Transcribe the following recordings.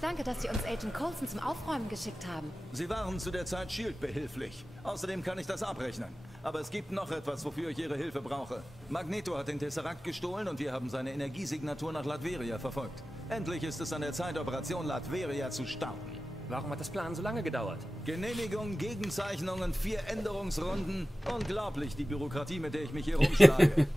Danke, dass Sie uns Agent Coulson zum Aufräumen geschickt haben. Sie waren zu der Zeit SHIELD behilflich. Außerdem kann ich das abrechnen. Aber es gibt noch etwas, wofür ich Ihre Hilfe brauche. Magneto hat den Tesseract gestohlen und wir haben seine Energiesignatur nach Latveria verfolgt. Endlich ist es an der Zeit, Operation Latveria zu starten. Warum hat das Plan so lange gedauert? Genehmigungen, Gegenzeichnungen, vier Änderungsrunden. Unglaublich, die Bürokratie, mit der ich mich hier rumschlage.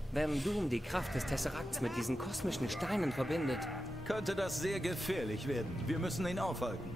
Wenn Doom die Kraft des Tesseracts mit diesen kosmischen Steinen verbindet, könnte das sehr gefährlich werden. Wir müssen ihn aufhalten.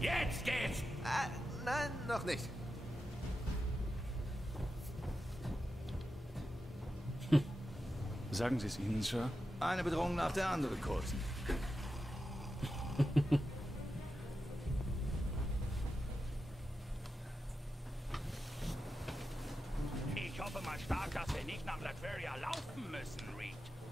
Jetzt geht's! Ah, nein, noch nicht. Sagen Sie es ihnen, Sir. Eine Bedrohung nach der anderen, Coulson.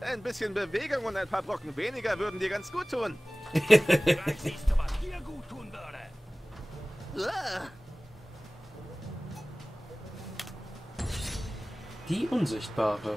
Ein bisschen Bewegung und ein paar Brocken weniger würden dir ganz gut tun. Gleich siehst du, was dir gut tun würde. Die Unsichtbare.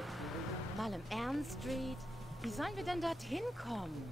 Mal im Ernst, Street. Wie sollen wir denn dorthin kommen?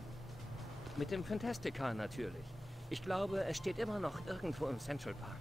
mit dem Fantastica natürlich. Ich glaube, es steht immer noch irgendwo im Central Park.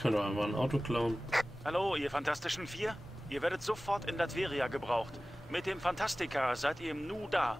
Können wir einfach ein Auto klauen. Hallo, ihr Fantastischen Vier? Ihr werdet sofort in Latveria gebraucht. Mit dem Fantastica seid ihr im Nu da.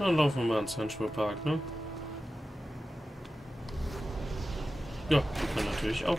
Dann laufen wir mal ins Central Park, ne? Ja, die können natürlich auch.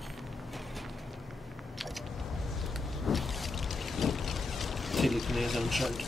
Telekinese anscheinend.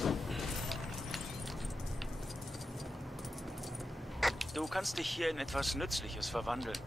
Du kannst dich hier in etwas Nützliches verwandeln.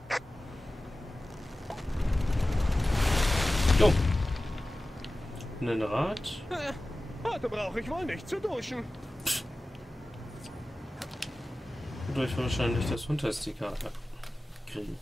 Jo. Einen Rad. Heute brauche ich wohl nicht zu duschen. Wodurch wir wahrscheinlich das Fantastika kriegen.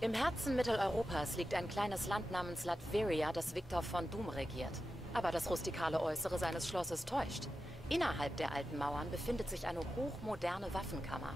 Im Herzen Mitteleuropas liegt ein kleines Land namens Latveria, das Viktor von Doom regiert. Aber das rustikale Äußere seines Schlosses täuscht. Innerhalb der alten Mauern befindet sich eine hochmoderne Waffenkammer.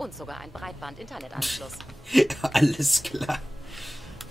Und sogar ein Breitband-Internetanschluss. Alles klar.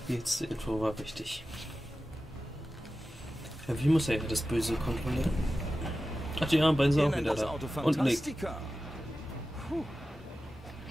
Die letzte Info war wichtig. Ja, wie muss er ja das Böse kontrollieren? Ach, die Armbeine sind Ihr auch wieder das da. Auto Und Nick.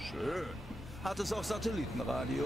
Schön. Hat es auch Satellitenradio?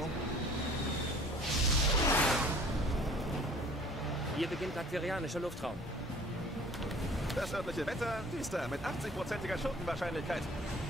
Hier beginnt latverianischer Luftraum. das örtliche Wetter düster mit 80%iger Schurkenwahrscheinlichkeit.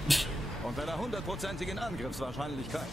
Und einer hundertprozentigen Angriffswahrscheinlichkeit.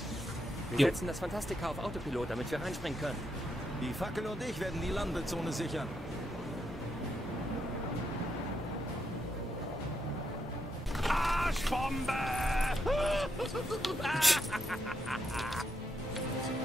Wir Jo. setzen das Fantastica auf Autopilot, damit wir reinspringen können. Die Fackel und ich werden die Landezone sichern. Arschbombe!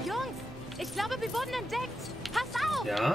Jungs, ich glaube, wir wurden entdeckt. Passt auf! Ja,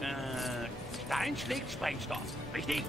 Äh, Stein schlägt Sprengstoff, richtig?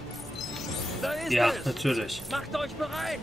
Da ist ja, es! natürlich. Macht euch bereit!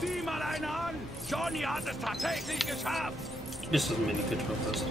Sieh mal eine an! Johnny hat es tatsächlich geschafft! Bis das Minikit verpasst.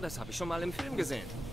Das habe ich schon mal im Film gesehen.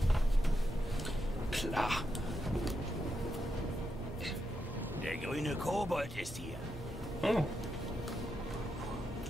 Klar. Der grüne Kobold ist hier. Oh.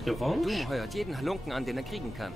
Revanche? Doom heuert jeden Halunken an, den er kriegen kann.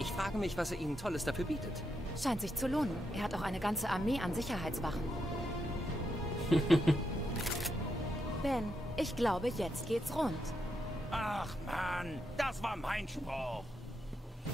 Ich frage mich, was er ihnen Tolles dafür bietet. Scheint sich zu lohnen. Er hat auch eine ganze Armee an Sicherheitswachen. ben, ich glaube, jetzt geht's rund. Ach Mann, das war mein Spruch.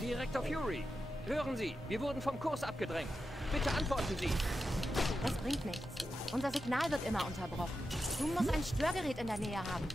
Direktor Fury, hören Sie, wir wurden vom Kurs abgedrängt. Bitte antworten Sie. Das bringt nichts. Unser Signal wird immer unterbrochen. Du musst ein Störgerät in der Nähe haben.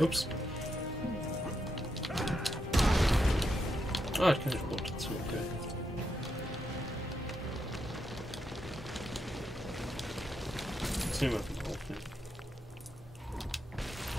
Ups. Ah, ich kann den Spruch dazu, okay. Ziehen wir mal auf. Ne?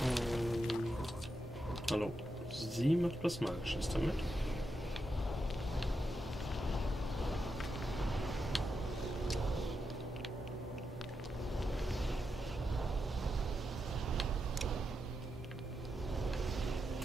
Ähm, hallo. Sie macht was Magisches damit.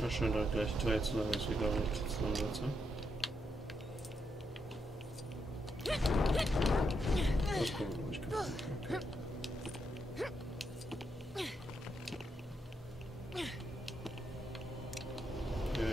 Na schön, da gleich drei zusammen, dass wir gar nicht zusammensetzen. Das können wir, glaube ich, gut. Okay.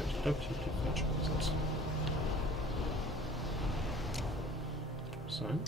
Ich glaube, ich habe die falsche gesetzt. Sein.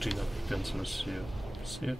Verstehe noch nicht ganz, was hier passiert.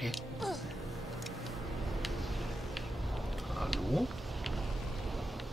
Hä? Hallo?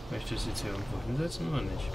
Möchte ich es jetzt hier irgendwo hinsetzen oder nicht?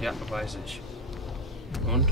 Ja, weiß ich. Und?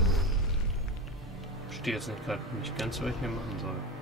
Stehe jetzt nicht gerade nicht ganz, was ich hier machen soll.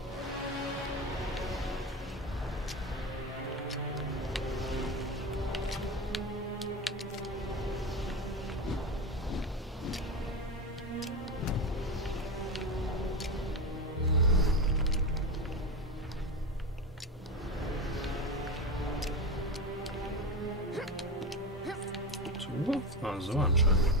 Ah, so anscheinend.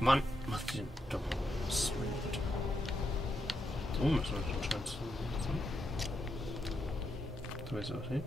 Mann, mach den doch. Sweet. So müssen wir den anscheinend zusammensetzen. So wie es aussieht.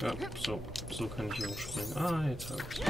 Ja, so. So kann ich hier hochspringen. Ah, jetzt habe ich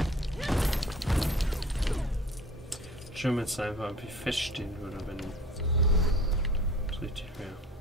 Schön, wenn es einfach irgendwie feststehen würde, wenn es richtig wäre.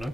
Oder?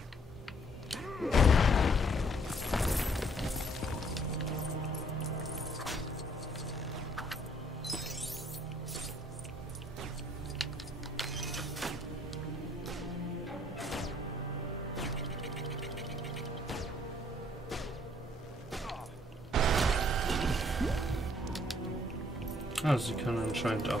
Ah, sie kann anscheinend auch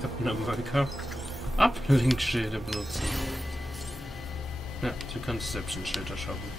Captain America Ablenkschilde benutzen. Ja, sie kann sich selbst ein Schild erschaffen.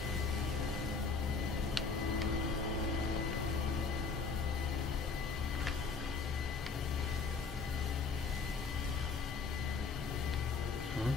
Hm.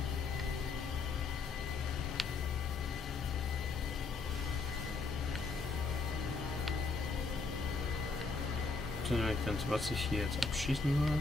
Was ich hier jetzt abschießen soll.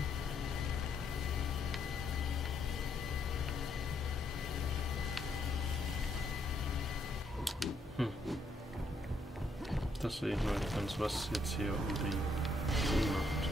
Das sehe ich mal nicht ganz, was jetzt hier irgendwie Sinn macht.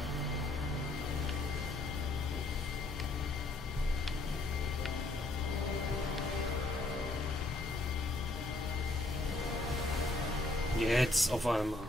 Jetzt auf einmal.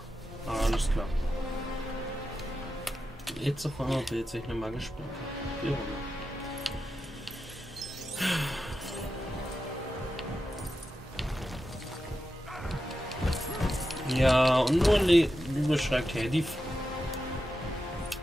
Alles klar. Jetzt auf einmal bildet sich eine magische Blöcke. Wie. Ja, und nur Le beschreibt her die,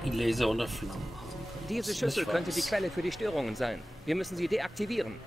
die Laser oder Flammen haben. Diese Schüssel könnte die Quelle für die Störungen sein. Wir müssen sie deaktivieren.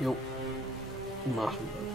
Jo. Machen wir.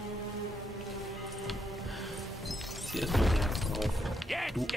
Zieh erstmal die Herzen auf. Jetzt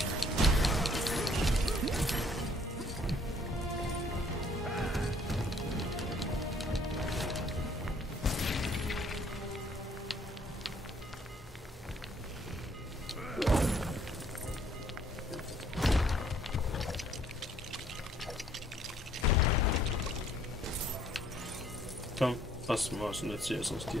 Komm, was was denn jetzt hier ist dir?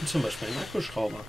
Und zum Beispiel ein Akkuschrauber.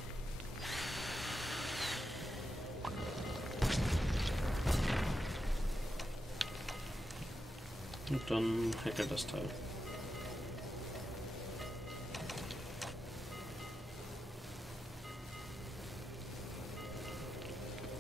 Und dann hacke das Teil.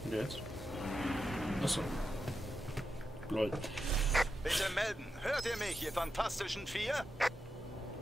Und jetzt? Achso. Lol. Bitte melden. Hört ihr mich, ihr fantastischen Vier?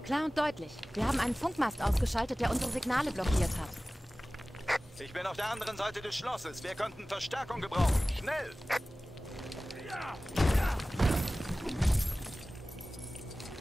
Klar und deutlich. Wir haben einen Funkmast ausgeschaltet, der unsere Signale blockiert hat. Ich bin auf der anderen Seite des Schlosses. Wir könnten Verstärkung gebrauchen. Schnell!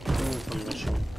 Oh, kommen wir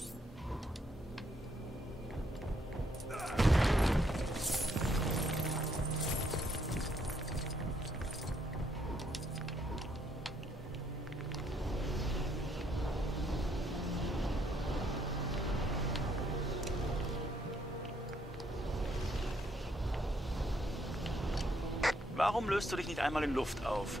Warum löst du dich nicht einmal in Luft auf?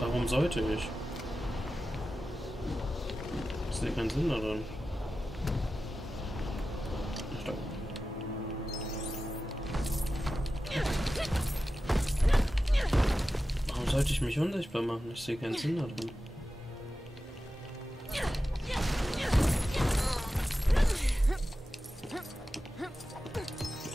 Warum sollte ich? Ich sehe keinen Sinn darin. Da oben. Warum sollte ich mich unsichtbar machen? Ich sehe keinen Sinn darin.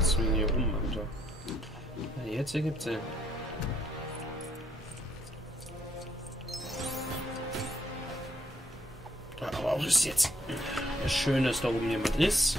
Jetzt swing hier um, Alter. Ja, jetzt ergibt Sinn. Aber auch ist jetzt schön, dass da oben jemand ist.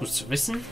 Gut zu wissen.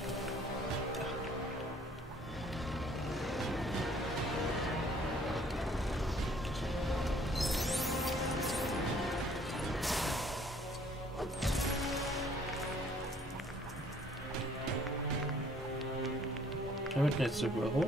Da wird jetzt sogar hoch.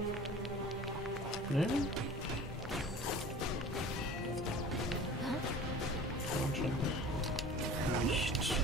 Ne? Nicht.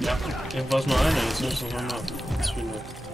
Ja, es nur einer, jetzt müssen wir mal zwingen.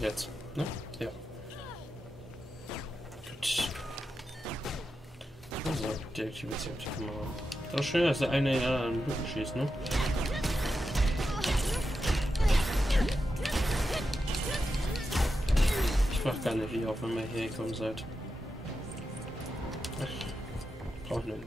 Jetzt. Ne? Ja. Gut. Also, deaktiviert auf die Kamera. Ist auch schön, dass der eine ja den Rücken schießt, ne? Ich frag gar nicht, wie ihr auf einmal hergekommen seid. Ach, braucht nur ein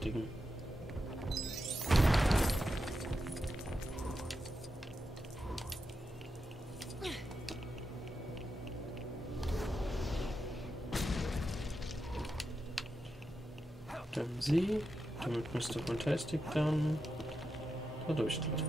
Stimmen Sie. Damit müsste Fantastic dann da durchlaufen.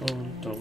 Und dann.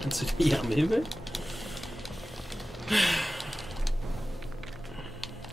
Kannst du die am Himmel?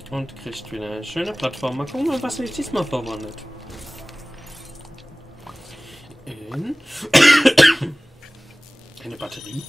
Und kriegt wieder eine schöne Plattform. Mal gucken, was sich diesmal verwandelt. In eine Batterie.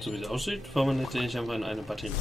So wie sie aussieht, verwandelt sich einfach in eine Batterie.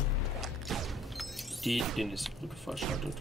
Die die nächste Brücke verschaltet.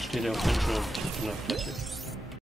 Steht ja auch ganz in der Fläche.